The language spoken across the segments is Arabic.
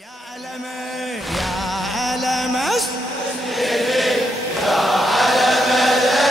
يا ألمي يا ألمس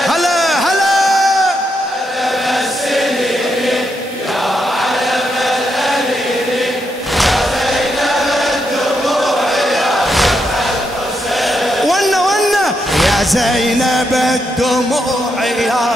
هلا هلا. ونا ونا يا زينب الدموع يا.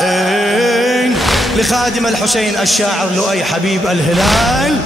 إيه لخادم الحسين الشاعر لؤي حبيب الهلال.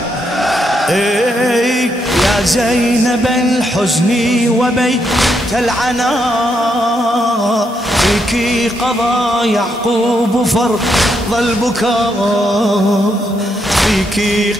إيه يا زينب الحزن وبيت العناء فيك قضى يعقوب فرض البكاء. فيك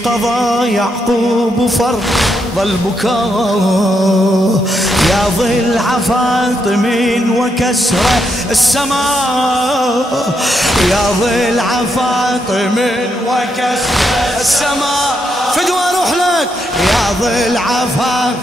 قضى يعقوب فرض البكاء. يا ضلع فاطم وكسر السماء. يا ضلع فاطم وكسر السماء. فدوى أروح لك. يا ضلع فاطم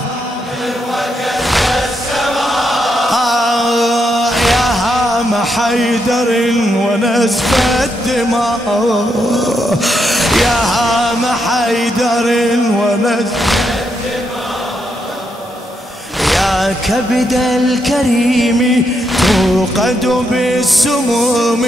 آه يا هام حيدر ونسف الدماء. يا هام حيدر ونسف يا كبد الكريم توقد بالسموم.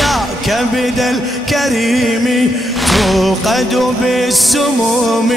يا كبد الكريم توقد بالسموم.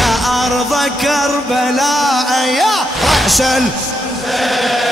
يا أرض كربلاء يا رأس ال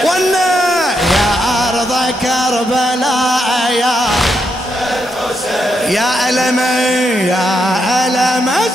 ونا يا أرض كربلاء يا يا ألمي يا ألمس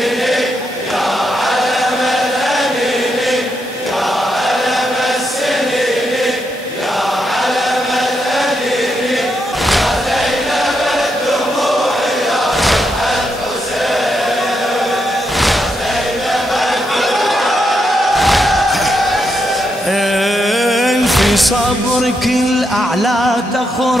صبرك الأعلى تخر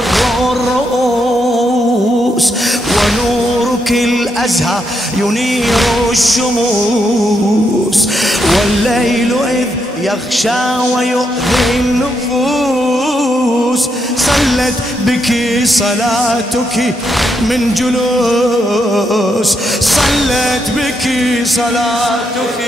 الرؤوس ونورك الأزهى ينير الشموس والليل إذ يخشى ويؤذي النفوس صلت بك صلاتك من جلوس صلت بك صلاتك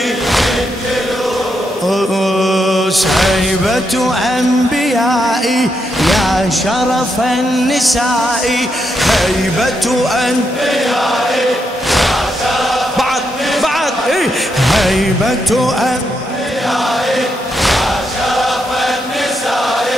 أوس هيبة أنبيائي يا شرف النساء هيبة أنبيائي يا شرف بعد بعد إيه؟ هيبة أنبيائي يا شرف النساء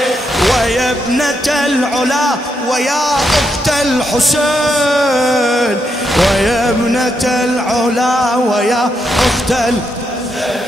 ويا ابنة العلا ويا أخت الحسين ويا ابنة العلا ويا أخت الحسين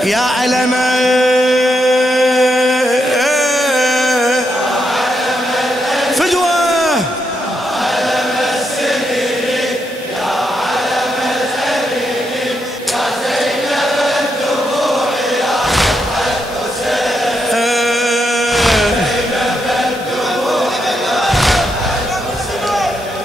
يا فدوة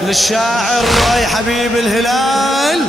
للشاعر رأي حبيب الهلال.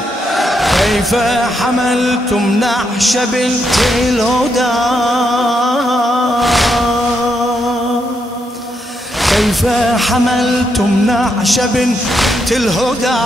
كيف حملتم نعش بنت الهدى؟ كيف حملتم نعش بنت الهدى؟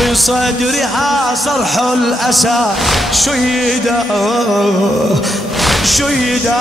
بصدرها صرح الأسى شيدا شيدا.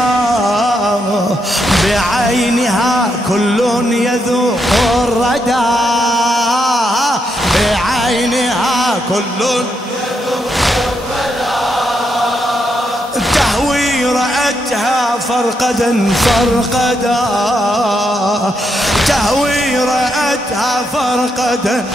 بعينها كل يذوق الردى. كل. تهوي رأتها فرقدا فرقدا. تهوي رأتها فرقدا.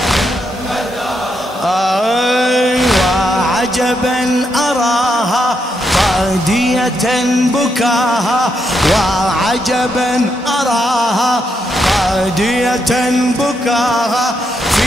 أي وعجبا أراها قادية بكاها. وعجبا أراها قادية بكاها.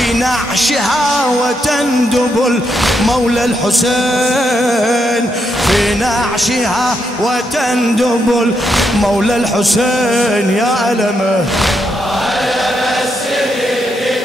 في نعشها وتندب المولى الحسين. في نعشها وتندب المولى الحسين. يا ألمه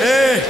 إيه.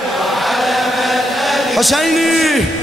حسيني.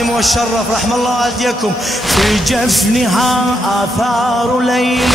الله الله خادم خادم والشرف رحم الله والديكم في جفنها آثار ليل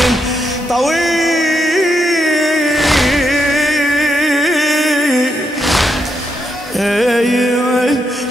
طويل.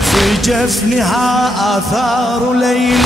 في جفنها آثار ليل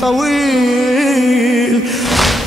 طويل.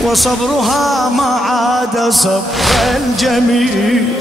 وصبرها ما عاد صبرا جميل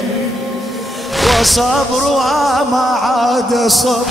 وصبرها ما عاد صبر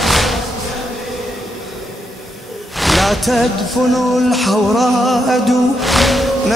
لا تدفن الحوراء دون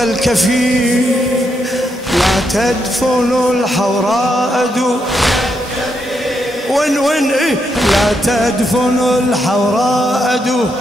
الكفيل لا تدفن الحوراء دون وين وين؟ إيه. لا تدفن الحوراء دون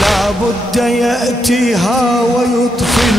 لا بد يأتيها ويطفي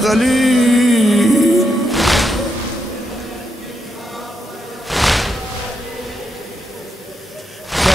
الغليل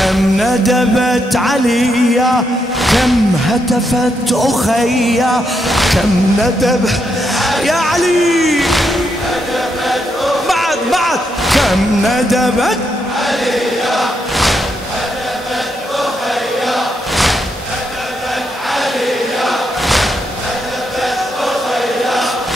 كم ندبت عليا كم هتفت أخيا كم ندبت يا علي. بعد بعد. كم ندبت عليا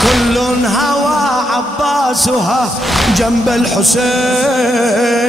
كل هوى عباسها جنب الحسين.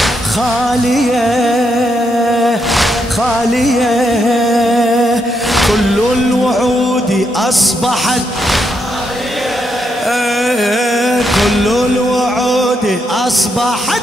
خالية خالية. كل الوعود أصبحت خالية. كل الوعود أصبحت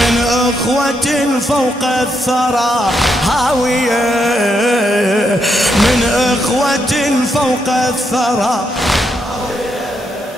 من أخوة فوق الثرى هاوية. من أخوة فوق الثرى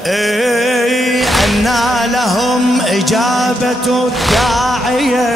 إي أنا لهم إجابة الداعية.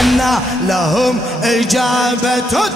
أنا لهم إجابة الداعية.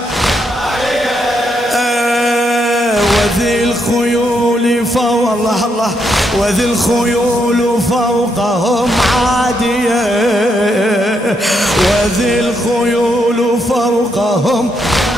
وذي الخيول فوق الله الله. وذي الخيول فوقهم عادية. وذي الخيول فوقهم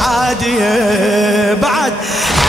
عادية. بعد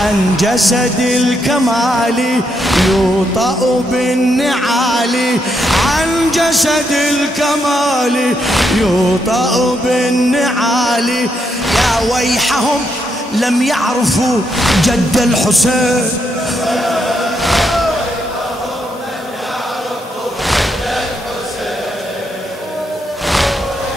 عن جسد الكمال يوطأ بالنعال. عن جسد الكمال يوطأ بالنعال. يا ويحهم لم يعرفوا جد الحسين.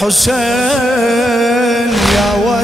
حسين.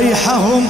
ويحهم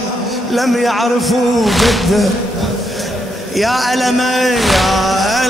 لم يعرفوا جده يا ألمه يا ألمه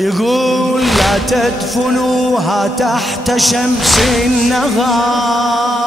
يقول لا تدفنوها تحت شمس النهار.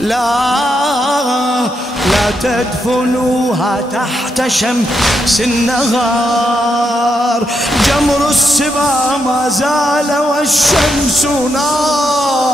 لا لا تدفنوها تحت شمس النهار. جمر السبا ما زال والشمس نار.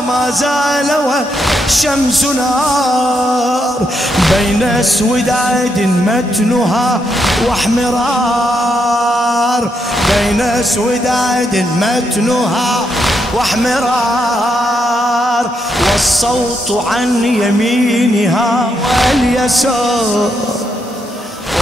ما زال والشمس نار بين اسوداد متنها واحمرار بين اسوداد متنها واحمرار والصوت عن يمينها واليسار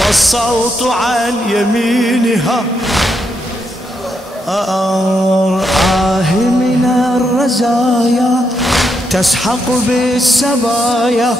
والصوت عن يمينها آه الرزايا تسحق بالسبايا.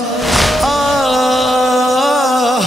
آه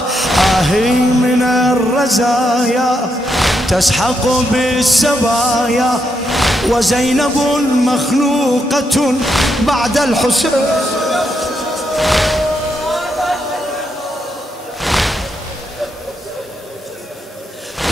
آهي من الرزايا. تسحق بالسبايا. وزينب مخلوقة بعد الحسين.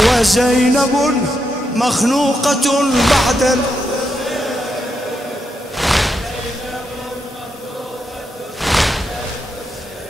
وزينب مخلوقة بعد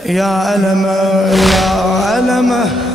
يا ألم يا ألم.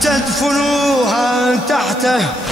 تدفنوها تحته.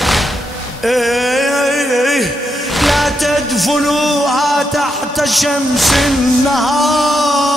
تدفنوها تحت شمس النهار.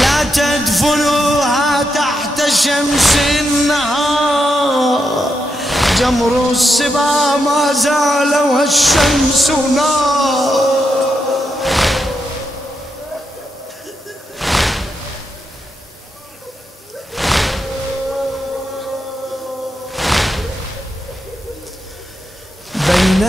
لا تدفنوها تحت شمس النهار. جمر السبا ما زال والشمس نار.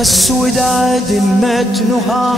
بين السوداد متنها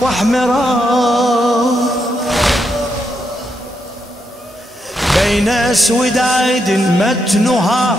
واحمرار بين اسوداد متنها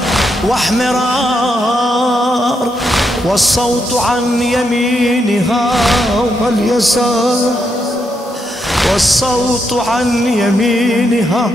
واحمرار والصوت عن يمينها واليسار. والصوت عن يمينها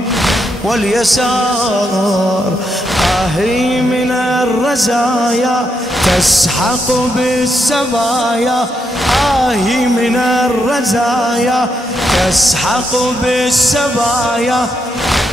واليسار. آهي من الرزايا تسحق بالسبايا آهي من الرزايا. تسحق بالسبايا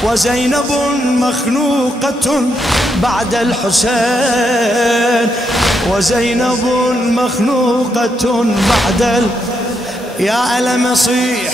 وزينب مخنوقة بعد الحسين. وزينب مخنوقة بعد ال... يا ألم صيح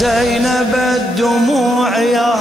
زينب الدموع يا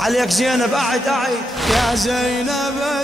عليك زينب أعد أعد. يا زينب